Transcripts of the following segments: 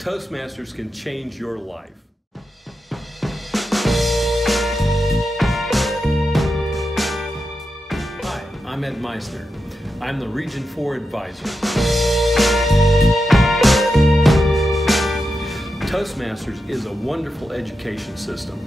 Toastmasters can change your life. Hi, I'm Ed Meissner. I'm the Region 4 advisor. Toastmasters is a wonderful education system.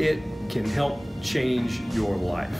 It can help change your life.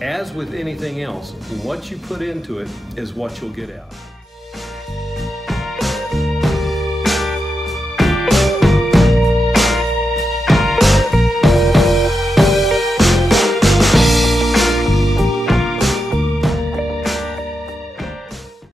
As with anything else, what you put into it is what you'll get out.